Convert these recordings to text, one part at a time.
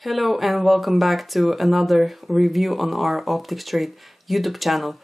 Hello and welcome back to another review on our Optics Trade YouTube channel.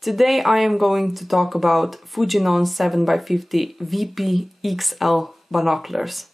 Today I am going to talk about Fujinon 7x50 WP XL binoculars.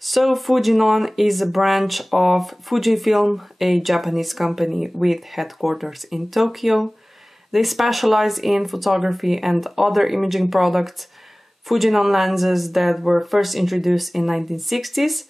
So Fujinon is a branch of Fujifilm, a Japanese company with headquarters in Tokyo. They specialize in photography and other imaging products. Fujinon lenses that were first introduced in 1960s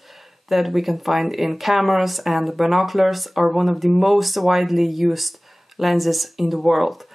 that we can find in cameras and binoculars are one of the most widely used lenses in the world.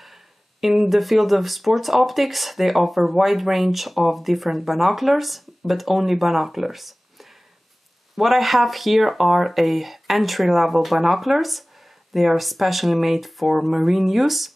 In the field of sports optics, they offer wide range of different binoculars, but only binoculars. What I have here are a entry-level binoculars. They are specially made for marine use.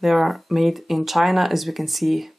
They are made in China, as we can see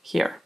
here.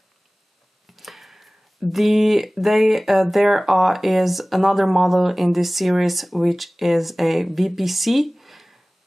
The they uh, there uh, is another model in this series which is a WPC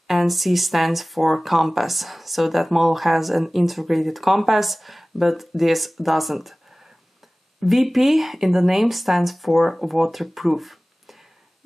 and C stands for compass. So that model has an integrated compass, but this doesn't. WP in the name stands for waterproof.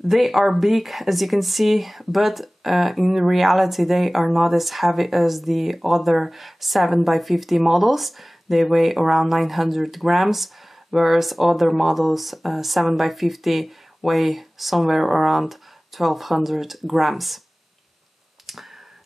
They are big as you can see, but uh, in reality they are not as heavy as the other 7x50 models. They weigh around 900 grams whereas other models uh, 7x50 weigh somewhere around 1200 grams.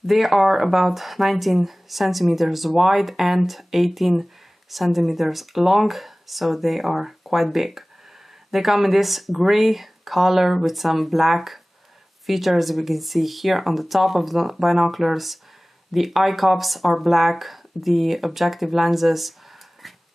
They are about 19 centimeters wide and 18 centimeters long, so they are quite big. They come in this gray color with some black features we can see here on the top of the binoculars. The eye cups are black, the objective lenses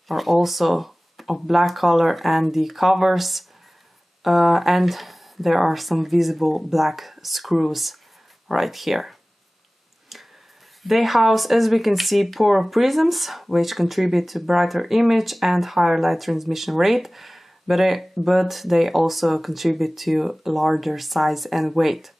are also of black color and the covers uh, and there are some visible black screws right here. They house, as we can see, Porro prisms, which contribute to brighter image and higher light transmission rate, but, uh, but they also contribute to larger size and weight.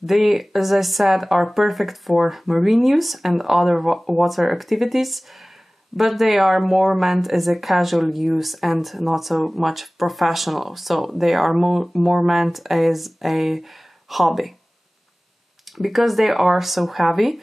They, as I said, are perfect for marine use and other water activities, but they are more meant as a casual use and not so much professional. So they are more, more meant as a hobby. Because they are so heavy,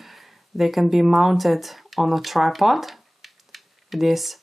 they can be mounted on a tripod. This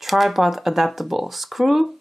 tripod adaptable screw.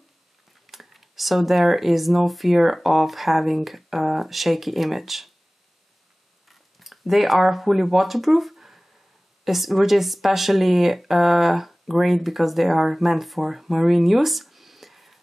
So there is no fear of having a shaky image. They are fully waterproof which is especially uh, great because they are meant for marine use.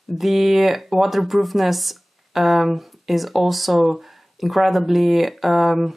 The waterproofness um, is also incredibly um,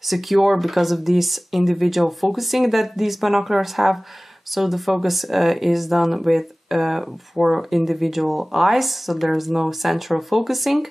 secure because of this individual focusing that these binoculars have. So the focus uh, is done with uh, for individual eyes, so there's no central focusing.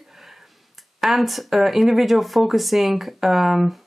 And uh, individual focusing um,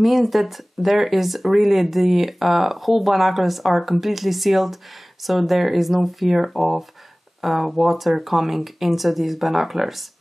means that there is really the uh, whole binoculars are completely sealed so there is no fear of uh, water coming into these binoculars.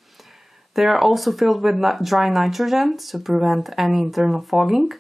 They are also filled with dry nitrogen to prevent any internal fogging.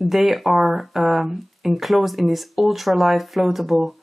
They are um, enclosed in this ultralight floatable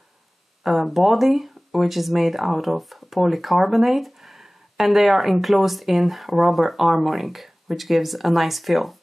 uh, body which is made out of polycarbonate and they are enclosed in rubber armoring which gives a nice feel.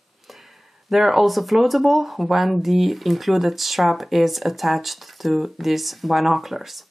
They're also floatable when the included strap is attached to these binoculars.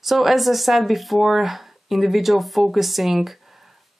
So as I said before, individual focusing,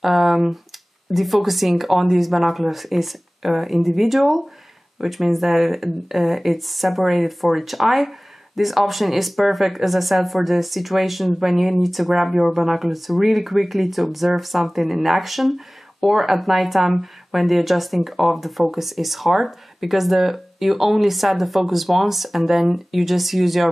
um, the focusing on these binoculars is uh, individual, which means that uh, it's separated for each eye. This option is perfect, as I said, for the situations when you need to grab your binoculars really quickly to observe something in action or at nighttime when the adjusting of the focus is hard because the you only set the focus once and then you just use your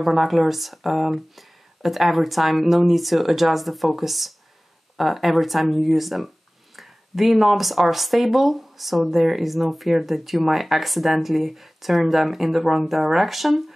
binoculars um, at every time. No need to adjust the focus uh, every time you use them. The knobs are stable so there is no fear that you might accidentally turn them in the wrong direction.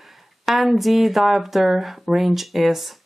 And the diopter range is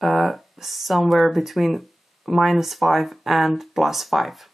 uh, somewhere between minus 5 and plus 5.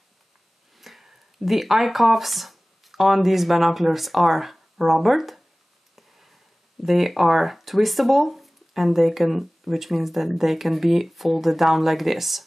The eye cups on these binoculars are rubbered. They are twistable and they can, which means that they can be folded down like this.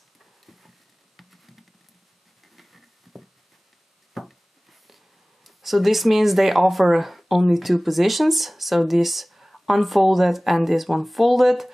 So this means they offer only two positions. So this unfolded and this one folded.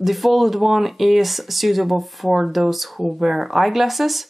The folded one is suitable for those who wear eyeglasses.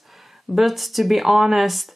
But to be honest,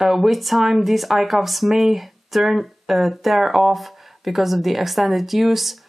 uh, with time these eye cups may turn uh, tear off because of the extended use.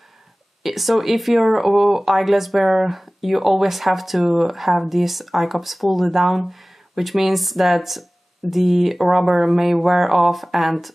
So if you're an eyeglass wearer, you always have to have these eye cups folded down, which means that the rubber may wear off and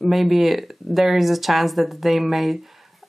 maybe there is a chance that they may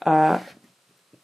uh,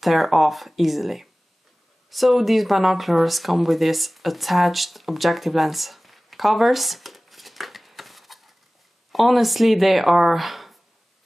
tear off easily. So these binoculars come with this attached objective lens covers. Honestly, they are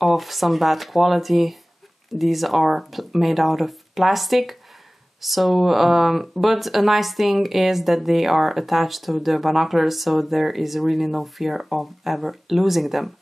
of some bad quality. These are made out of plastic. So, um, but a nice thing is that they are attached to the binoculars, so there is really no fear of ever losing them.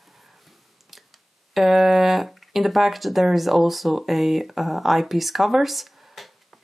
Uh, in the package, there is also a uh, eyepiece covers,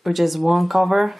which is one cover.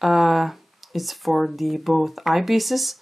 Uh, it's for the both eyepieces.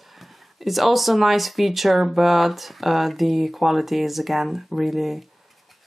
It's also a nice feature, but uh, the quality is again really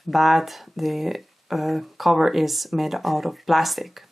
bad. The uh, cover is made out of plastic.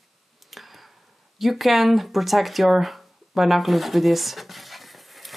You can protect your binoculars with this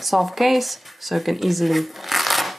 soft case, so you can easily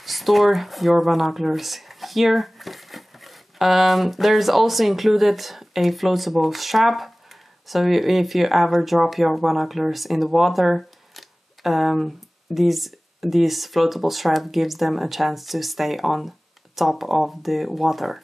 store your binoculars here. Um, there's also included a floatable strap, so if you ever drop your binoculars in the water, um, these this floatable strap gives them a chance to stay on top of the water.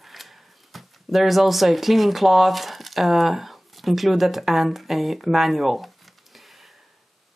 There is also a cleaning cloth uh, included and a manual.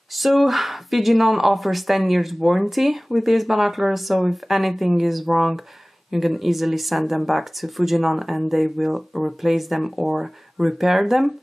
So Fujinon offers 10 years warranty with these binoculars, so if anything is wrong, you can easily send them back to Fujinon and they will replace them or repair them.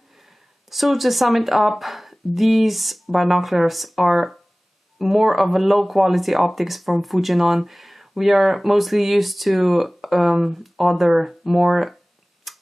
So to sum it up, these binoculars are more of a low quality optics from Fujinon. We are mostly used to um, other more,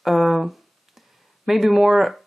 uh, maybe more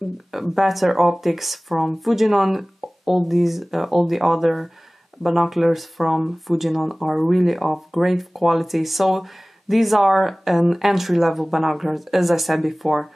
better optics from Fujinon. All these, uh, all the other binoculars from Fujinon are really of great quality. So these are an entry level binoculars, as I said before.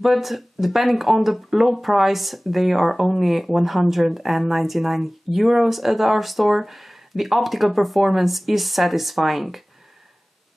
But depending on the low price, they are only 199 euros at our store. The optical performance is satisfying.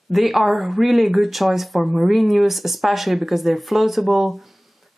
They are really a good choice for marine use, especially because they're floatable.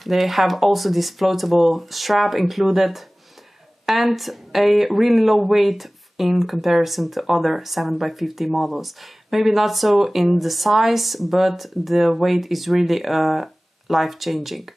They have also this floatable strap included and a really low weight in comparison to other 7x50 models. Maybe not so in the size, but the weight is really uh, life changing.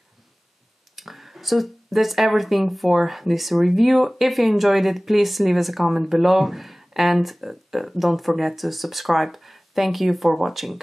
So that's everything for this review. If you enjoyed it, please leave us a comment below and uh, don't forget to subscribe. Thank you for watching.